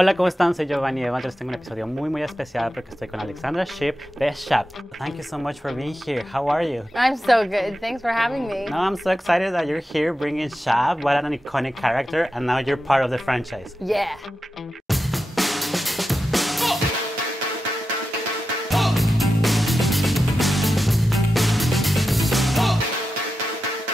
Hola, ¿cómo están? Soy Jovanny Evans. Les tengo un episodio muy, muy especial porque estoy con Alexandra Shipp de Shaft. Thank you so much for being here. How are you? I'm so good. Thanks for having me. No, I'm so excited that you're here bringing Shaft. What an iconic character, and now you're part of the franchise. Yeah.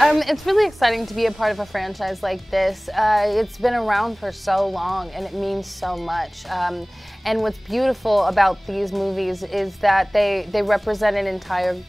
Um, it's really exciting to be a part of a franchise like this. Uh, it's been around for so long and it means so much. Um, and what's beautiful about these movies is that they, they represent an entire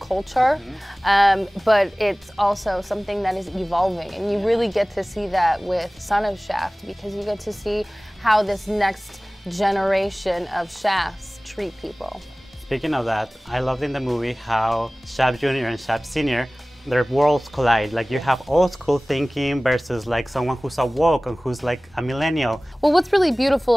culture, um, but it's also something that is evolving. And you really get to see that with Son of Shaft because you get to see how this next generation of Shafts treat people. Speaking of that, I loved in the movie how Shaft Jr. and Shaft Sr. their worlds collide. Like you have old school thinking versus like someone who's awoke and who's like a millennial. Well, what's really beautiful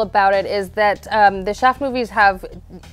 about it is that um, the Shaft movies have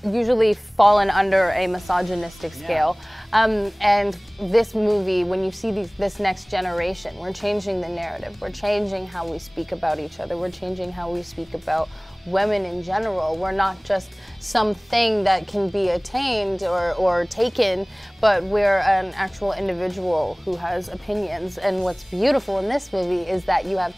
usually fallen under a misogynistic scale. Um, and this movie, when you see these, this next generation, we're changing the narrative. We're changing how we speak about each other. We're changing how we speak about women in general. We're not just something that can be attained or, or taken, but we're an actual individual who has opinions. And what's beautiful in this movie is that you have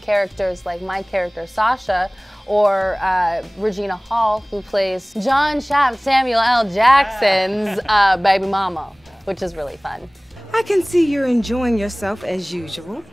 characters like my character Sasha or uh, Regina Hall, who plays John Shaft Samuel L. Jackson's uh, baby mama, which is really fun. I can see you're enjoying yourself as usual.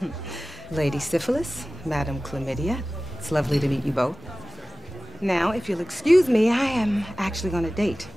Lady Syphilis, Madam Chlamydia, it's lovely to meet you both. Now, if you'll excuse me, I am actually on a date.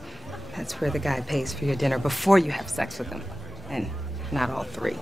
That's where the guy pays for your dinner before you have sex with him. And not all three.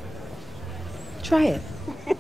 Try it.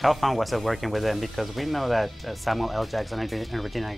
How fun was it working with them? Because we know that uh, Samuel L. Jackson and Re- and Regina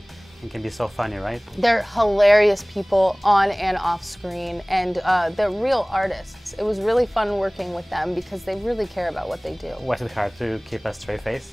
can be so funny, right? They're hilarious people on and off screen, and uh, they're real artists. It was really fun working with them because they really care about what they do. Was it hard to keep a straight face?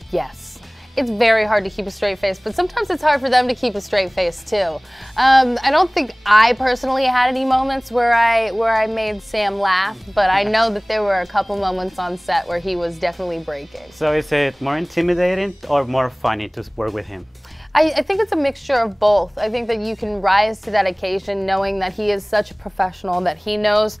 Yes. It's very hard to keep a straight face, but sometimes it's hard for them to keep a straight face too. Um, I don't think I personally had any moments where I where I made Sam laugh, but I know that there were a couple moments on set where he was definitely breaking. So is it more intimidating or more funny to work with him? I, I think it's a mixture of both. I think that you can rise to that occasion knowing that he is such a professional, that he knows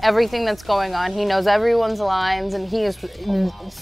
everything that's going on, he knows everyone's lines, and he is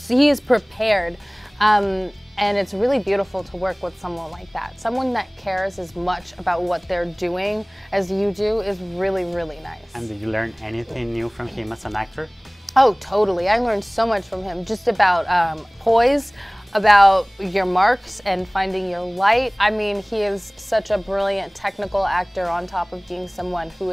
he is prepared. Um, and it's really beautiful to work with someone like that. Someone that cares as much about what they're doing as you do is really, really nice. And did you learn anything new from him as an actor? Oh, totally. I learned so much from him just about um, poise, about your marks and finding your light. I mean, he is such a brilliant technical actor on top of being someone who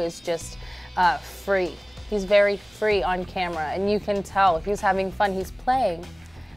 is just uh, free. He's very free on camera, and you can tell he's having fun. He's playing.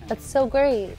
That's so great.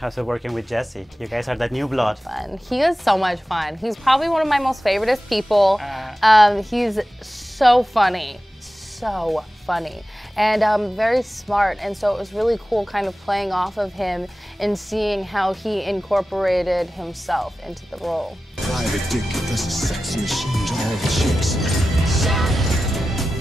How's it working with Jesse? You guys are that new blood. Fun. He is so much fun. He's probably one of my most favorite people. Um, he's so funny, so funny, and um, very smart. And so it was really cool, kind of playing off of him and seeing how he incorporated himself into the role. Private dick, that's a sex machine to all the chicks.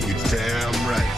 You damn right.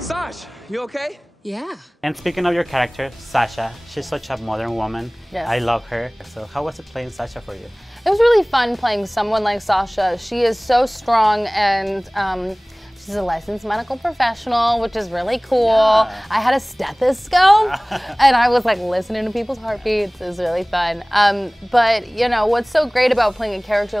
Sash, you okay? Yeah. And speaking of your character, Sasha, she's such a modern woman. Yes. I love her. So how was it playing Sasha for you? It was really fun playing someone like Sasha. She is so strong and um, she's a licensed medical professional, which is really cool. I had a stethoscope and I was like listening to people's heartbeats. It was really fun. Um, but you know, what's so great about playing a character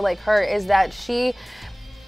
like her is that she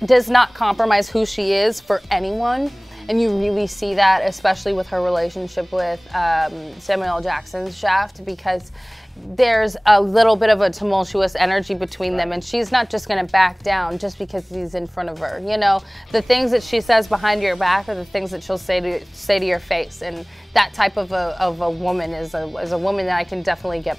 does not compromise who she is for anyone. And you really see that, especially with her relationship with um, Samuel L. Jackson's Shaft, because there's a little bit of a tumultuous energy between them, and she's not just going to back down just because he's in front of her. You know, the things that she says behind your back are the things that she'll say to say to your face, and that type of a, of a woman is a is a woman that I can definitely get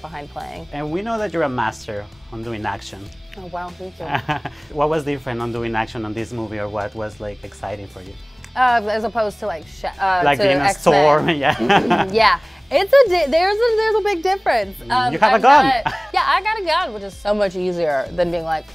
behind playing. And we know that you're a master on doing action. Oh wow, thank you. what was different on doing action on this movie, or what was like exciting for you? Uh, as opposed to like uh, Like to being a storm, yeah. yeah, it's a di- there's a there's a big difference. Um, You have a I've gun. got- yeah, I got a gun, which is so much easier than being like,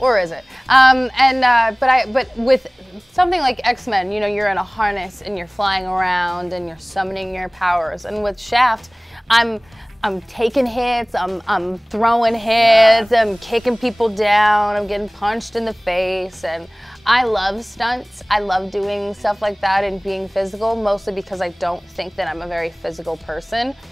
or is it? Um, and uh, but I but with something like X Men, you know, you're in a harness and you're flying around and you're summoning your powers. And with Shaft, I'm I'm taking hits, I'm, I'm throwing hits, I'm kicking people down, I'm getting punched in the face. And I love stunts. I love doing stuff like that and being physical, mostly because I don't think that I'm a very physical person.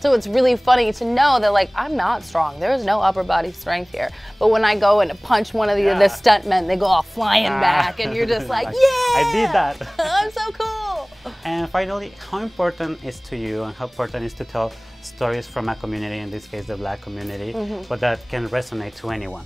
So it's really funny to know that like I'm not strong. There is no upper body strength here. But when I go and punch one of the, Yeah. the stuntmen, they go all flying Ah. back, and you're just like, yeah, I did that. I'm so cool. And finally, how important is to you and how important is to tell stories from a community, in this case the black community, Mm-hmm. but that can resonate to anyone?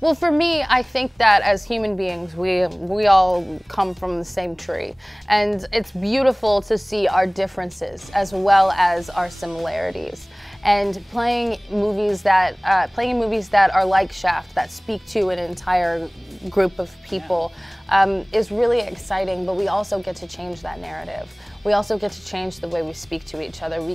Well, for me, I think that as human beings, we we all come from the same tree, and it's beautiful to see our differences as well as our similarities. And playing movies that uh, playing movies that are like Shaft, that speak to an entire group of people, um, is really exciting. But we also get to change that narrative. We also get to change the way we speak to each other. We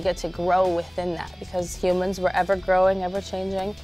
get to grow within that because humans were ever growing, ever changing.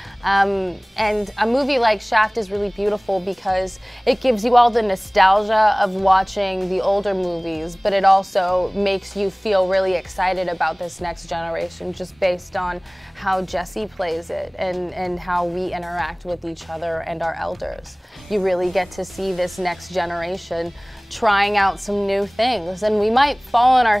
Um, and a movie like Shaft is really beautiful because it gives you all the nostalgia of watching the older movies, but it also makes you feel really excited about this next generation just based on how Jesse plays it and, and how we interact with each other and our elders. You really get to see this next generation trying out some new things. And we might fall on our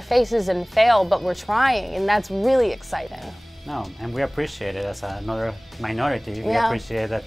faces and fail, but we're trying, and that's really exciting. No, and we appreciate it as another minority. We Yeah. appreciate that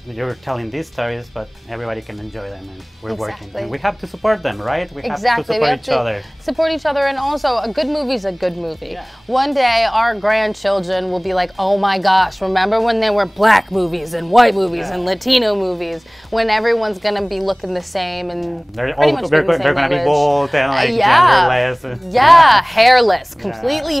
you're telling these stories, but everybody can enjoy them, and we're working. Exactly. And we have to support them, right? We have to support we have each to other. support each other, and also a good movie is a good movie. Yeah. One day, our grandchildren will be like, "Oh my gosh, remember when there were black movies and white movies Yeah. and Latino movies? When everyone's gonna be looking the same and They're all much they're, the they're gonna be bald and like yeah. genderless. Yeah, hairless, completely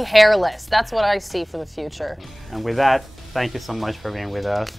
hairless. That's what I see for the future. And with that, thank you so much for being with us.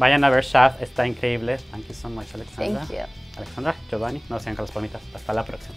Vayan a ver Shaft, está increíble. Thank you so much, Alexandra. Thank you. Alexandra, Giovanni, no sean con las palmitas. Hasta la próxima.